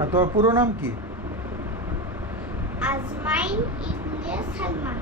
আর তোমার পুরো নাম কি? Azmain Ibne Salman.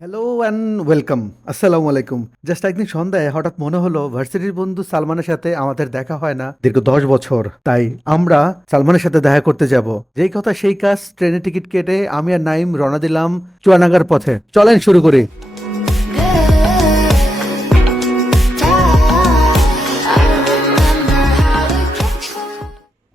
Hello and welcome আসসালামু আলাইকুম জাস্ট একদিন সন্ধ্যায় হঠাৎ মনে হলো ভার্সিটির বন্ধু সালমানের সাথে আমাদের দেখা হয় না দীর্ঘ দশ বছর। তাই আমরা সালমানের সাথে দেখা করতে যাব। যেই কথা সেই কাজ, ট্রেনের টিকিট কেটে আমি আর নাইম রওনা দিলাম চুয়ানাগার পথে। চলেন শুরু করি।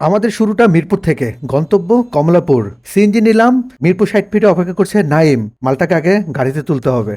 আমাদের শুরুটা মিরপুর থেকে। গন্তব্য কমলাপুর। সিএনজি নিলাম, মিরপুর ষাট ফিটে অপেক্ষা করছে নাইম। মালটাকে আগে গাড়িতে তুলতে হবে।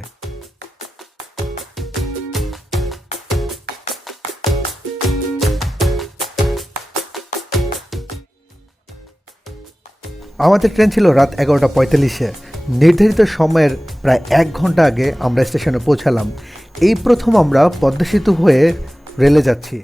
আমাদের ট্রেন ছিল রাত এগারোটা পঁয়তাল্লিশে। নির্ধারিত সময়ের প্রায় এক ঘণ্টা আগে আমরা স্টেশনে পৌঁছালাম। এই প্রথম আমরা পদ্মা সেতু হয়ে রেলে যাচ্ছি।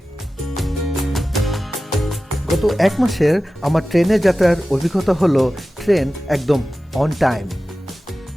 গত এক মাসের আমার ট্রেনে যাত্রার অভিজ্ঞতা হলো ট্রেন একদম অন টাইম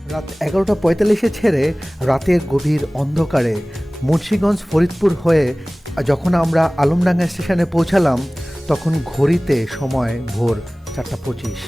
রাত এগারোটা পঁয়তাল্লিশে ছেড়ে রাতের গভীর অন্ধকারে মুন্সীগঞ্জ, ফরিদপুর হয়ে যখন আমরা আলমডাঙ্গা স্টেশনে পৌঁছালাম, তখন ঘড়িতে সময় ভোর চারটা পঁচিশ।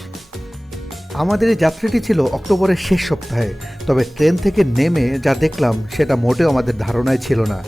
আমাদের এই যাত্রাটি ছিল অক্টোবরের শেষ সপ্তাহে, তবে ট্রেন থেকে নেমে যা দেখলাম সেটা মোটেও আমাদের ধারণায় ছিল না।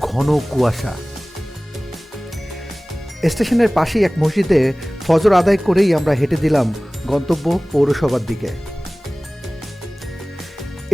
ঘন কুয়াশা। স্টেশনের পাশেই এক মসজিদে ফজর আদায় করেই আমরা হেঁটে দিলাম গন্তব্য পৌরসভার দিকে।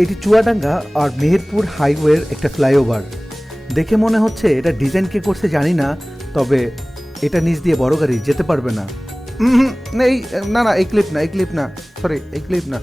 এটি চুয়াডাঙ্গা আর মেহেরপুর হাইওয়ের একটা ফ্লাইওভার। দেখে মনে হচ্ছে এটা ডিজাইন কে করছে জানি না, তবে এটা নিচ দিয়ে বড় গাড়ি যেতে পারবে না। এই, না না, এই ক্লিপ না, এই ক্লিপ না সরি এই ক্লিপ না।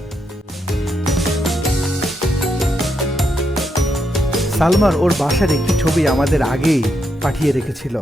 সালমার ওর বাসার একটি ছবি আমাদের আগেই পাঠিয়ে রেখেছিল।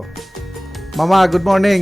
মামা গুড মর্নিং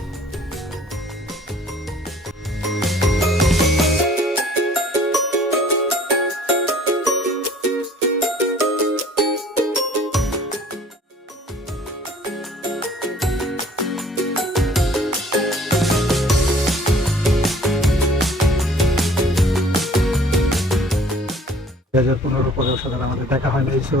দু হাজার পনেরো সালে আমাদের দেখা হয়নি। সো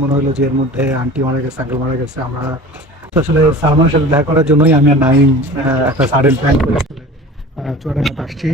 মনে হলো যে এর মধ্যে আন্টি মারা গেছে, আঙ্কেল মারা গেছে। আমরা আসলে সালমানের সাথে দেখা করার জন্যই আমি আর নাইম একটা সাডেন প্ল্যান করে চুয়াডাঙ্গাতে আসছি।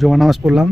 জমা নামাজ পড়লাম।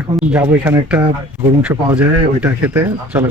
এখন যাব এখানে একটা গরু মাংস পাওয়া যায়, ওইটা খেতে। চলো।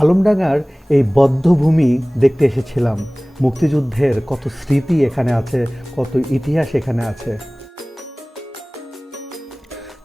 আলমডাঙ্গার এই বদ্ধভূমি দেখতে এসেছিলাম। মুক্তিযুদ্ধের কত স্মৃতি এখানে আছে, কত ইতিহাস এখানে আছে।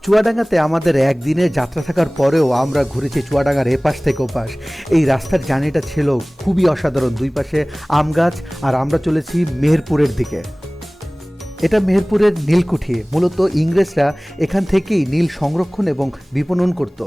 চুয়াডাঙ্গাতে আমাদের একদিনের যাত্রা থাকার পরেও আমরা ঘুরেছি চুয়াডাঙ্গার এপাশ থেকে ওপাশ। এই রাস্তার জার্নিটা ছিল খুবই অসাধারণ। দুই পাশে আম গাছ আর আমরা চলেছি মেহেরপুরের দিকে। এটা মেহেরপুরের নীলকুঠি। মূলত ইংরেজরা এখান থেকেই নীল সংরক্ষণ এবং বিপণন করতো।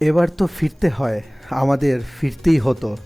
এবার তো ফিরতে হয়, আমাদের ফিরতেই হতো।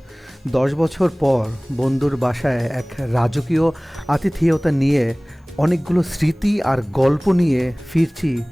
দশ বছর পর বন্ধুর বাসায় এক রাজকীয় আতিথেয়তা নিয়ে অনেকগুলো স্মৃতি আর গল্প নিয়ে ফিরছি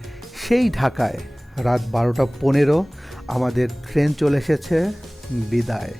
সেই ঢাকায়। রাত বারোটা পনেরো, আমাদের ট্রেন চলে এসেছে। বিদায়।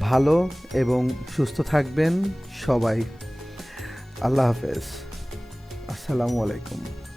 ভালো এবং সুস্থ থাকবেন সবাই। আল্লাহ হাফেজ। আসসালামু আলাইকুম।